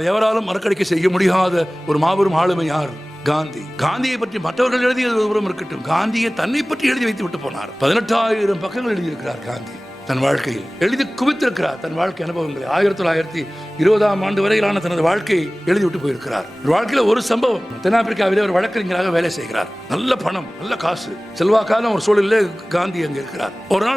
எவராலும் மறக்கடிக்க செய்ய முடியாத ஒரு மாபெரும் ஆளுமை யார்? காந்தி. காந்தியை பற்றி மற்றவர்கள் எழுதியது ஒருபுறம் இருக்கட்டும். காந்தியை தன்னை பற்றி எழுதி வைத்து விட்டு போனார். பதினெட்டாயிரம் பக்கங்கள் எழுதியிருக்கிறார் காந்தி. தன் வாழ்க்கையில் எழுதி குவித்திருக்கிறார் தன் வாழ்க்கை அனுபவங்களை. ஆயிரத்தி தொள்ளாயிரத்தி இருபதாம் ஆண்டு வரையிலான தனது வாழ்க்கையை எழுதிவிட்டு போயிருக்கிறார். வாழ்க்கையில ஒரு சம்பவம். தென்னாப்பிரிக்காவிலே ஒரு வழக்கறிஞராக வேலை செய்கிறார். நல்ல பணம் நல்ல காசு. செல்வாக்கான ஒரு சூழலிலே காந்தி அங்கே இருக்கிறார். ஒரு நாள்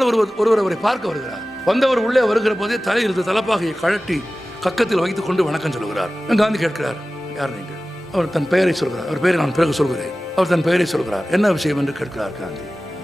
ஒருவர் ஒருவர் அவரை பார்க்க வருகிறார். வந்தவர் உள்ளே வருகிற போதே தலையிருந்து தலப்பாகையை கழட்டி கக்கத்தில் வைத்துக் கொண்டு வணக்கம் சொல்கிறார். காந்தி கேட்கிறார் யார் நீங்கள்? அவர் தன் பெயரை சொல்கிறார். அவர் பெயரை நான் பிறகு சொல்கிறேன். அவர் தன் பெயரை சொல்கிறார். என்ன விஷயம்? என்று கேட்கிறார் காந்தி.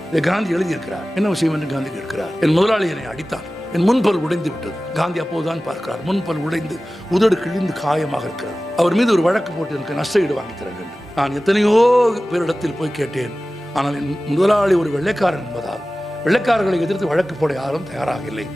இதை காந்தி எழுதியிருக்கிறார். என்ன விஷயம்? என்று காந்தி கேட்கிறார். என் முதலாளி என்னை அடித்தார். என் முன்பல் உடைந்து விட்டது. காந்தி அப்போதுதான் பார்க்கிறார். முன்பல் உடைந்து உதடு கிழிந்து காயமாக இருக்கிறது அவர் மீது ஒரு வழக்கு போட்டு எனக்கு நஷ்ட ஈடு வாங்கி தர வேண்டும். நான் எத்தனையோ பேரிடத்தில் போய் கேட்டேன். ஆனால் என் முதலாளி ஒரு வெள்ளைக்காரன் என்பதால் வெள்ளைக்காரர்களை எதிர்த்து வழக்கு போட யாரும் தயாராக இல்லை.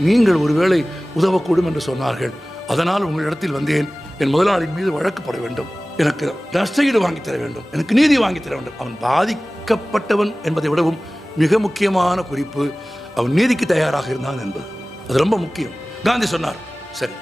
நீங்கள் ஒருவேளை உதவக்கூடும் என்று சொன்னார்கள். அதனால் உங்களிடத்தில் வந்தேன். என் முதலாளியின் மீது வழக்கு வேண்டும். எனக்கு நஷ்டஈடு வாங்கி தர வேண்டும். எனக்கு நீதி வாங்கி தர வேண்டும். அவன் பாதிக்கப்பட்டவன் என்பதை விடவும் மிக முக்கியமான குறிப்பு அவன் நீதிக்கு தயாராக இருந்தான் என்பது. அது ரொம்ப முக்கியம். காந்தி சொன்னார் சரி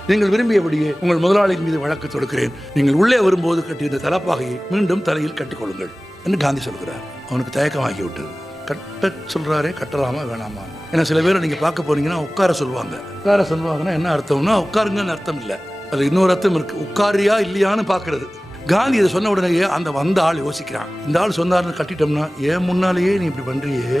நீங்கள் விரும்பியபடியே உங்கள் முதலாளியின் மீது வழக்கு தொடுக்கிறேன். நீங்கள் உள்ளே வரும்போது கட்டியிருந்த தலப்பாகையை மீண்டும் தலையில் கட்டிக்கொள்ளுங்கள் என்று காந்தி சொல்கிறார். அவனுக்கு தயக்கமாகிவிட்டது. கட்ட சொல்றாரே கட்டலாமா வேணாமா? ஏன்னா சில பேரை நீங்க பார்க்க போறீங்கன்னா உட்கார சொல்லுவாங்க. உட்கார சொல்லுவாங்கன்னா என்ன அர்த்தம்னா உட்காருங்கன்னு அர்த்தம் இல்லை. அது இன்னொரு அர்த்தம் இருக்கு. உட்காரியா இல்லையான்னு பார்க்கிறது. காந்தி இதை சொன்ன உடனேயே அந்த வந்த ஆள் யோசிக்கிறான். இந்த ஆள் சொன்னார்னு கட்டிட்டோம்னா ஏன் முன்னாலேயே நீ இப்படி பண்ணுறியே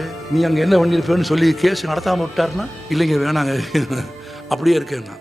நீ அங்க என்ன பண்ணியிருப்பேன்னு சொல்லி கேஸ் நடத்தாம விட்டாருன்னா? இல்லைங்க வேணாங்க. அப்படியே இருக்கேன்னா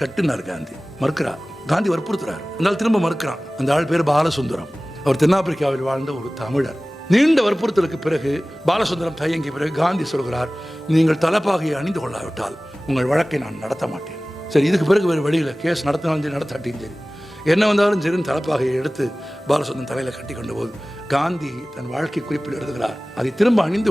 கட்டுனார் காந்தி. மறுக்கிறார். காந்தி வற்புறுத்துறார். அந்த ஆள் திரும்ப மறுக்கிறான். அந்த ஆள் பேர் பாலசுந்தரம். அவர் தென்னாப்பிரிக்காவில் வாழ்ந்த ஒரு தமிழர். நீண்ட வற்புறுத்தலுக்கு பிறகு பாலசுந்தரம் தயங்கிய பிறகு காந்தி சொல்கிறார் நீங்கள் தலப்பாகையை அணிந்து கொள்ளாவிட்டால் உங்கள் வழக்கை நான் நடத்த மாட்டேன். சரி இதுக்கு பிறகு வேறு வழியில் கேஸ் நடத்தினாலும் சரி நடத்தாட்டியும் சரி. என்ன வந்தாலும் சரி தலப்பாகையை எடுத்து பாலசுந்தரம் தலையில் கட்டி கொண்ட போது காந்தி தன் வாழ்க்கை குறிப்பில் எழுதுகிறார் அதை திரும்ப அணிந்து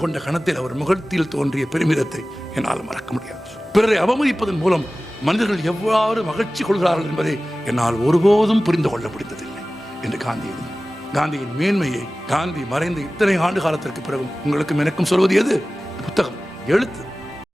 கொண்ட கணத்தில் அவர் முகத்தில் தோன்றிய பெருமிதத்தை என்னால் மறக்க முடியாது. பிறரை அவமதிப்பதன் மூலம் மனிதர்கள் எவ்வாறு மகிழ்ச்சி கொள்கிறார்கள் என்பதை என்னால் ஒருபோதும் புரிந்து கொள்ள முடிந்ததில்லை என்று காந்தி எழுதினார் காந்தியின் மேன்மையை காந்தி மறைந்த இத்தனை ஆண்டு காலத்திற்கு பிறகும் உங்களுக்கும் எனக்கும் சொல்வது எது? புத்தகம் எழுத்து.